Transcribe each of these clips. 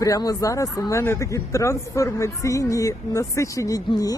Прямо зараз у мене такі трансформаційні насичені дні.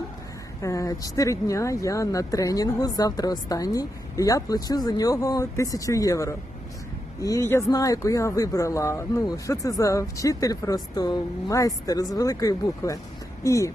Е, Чотири дня я на тренінгу, завтра останній, і я плачу за нього тисячу євро. І я знаю, яку я вибрала. Ну, що це за вчитель, просто майстер з великої букви. І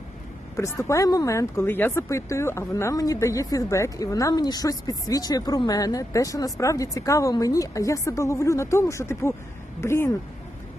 приступає момент, коли я запитую, а вона мені дає фідбек, і вона мені щось підсвічує про мене, те, що насправді цікаво мені, а я себе ловлю на тому, що типу, блін,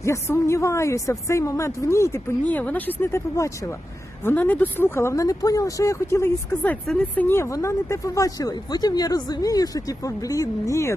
я сумніваюся в цей момент в ній. Типу, ні, вона щось не те побачила. Вона не дослухала, вона не поняла, що я хотіла їй сказати. Це не це ні, вона не те побачила. І потім я розумію, що типу, блін, ні.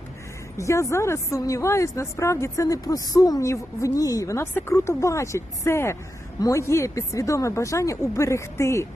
Я зараз сумніваюсь, насправді це не про сумнів в ній. Вона все круто бачить. Це моє підсвідоме бажання уберегти,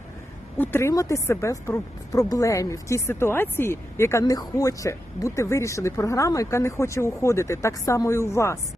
утримати себе в проблемі, в тій ситуації, яка не хоче бути вирішена, програма, яка не хоче уходити. Так само і у вас.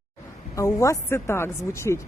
А у вас це так звучить.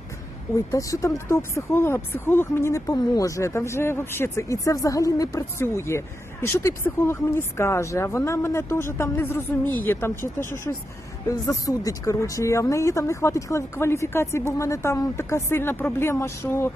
Ой, та що там до того психолога? Психолог мені не поможе. Там вже вообще це і це взагалі не працює. І що той психолог мені скаже? А вона мене теж там не зрозуміє, там чи те, що щось е, засудить. Коротше, а в неї там не хватить квалі- кваліфікації, бо в мене там така сильна проблема, що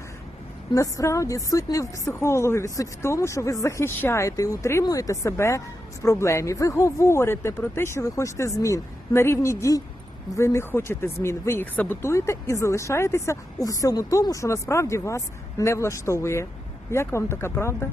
насправді суть не в психологові, суть в тому, що ви захищаєте і утримуєте себе в проблемі. Ви говорите про те, що ви хочете змін на рівні дій. Ви не хочете змін, ви їх саботуєте і залишаєтеся у всьому тому, що насправді вас не влаштовує. Як вам така правда?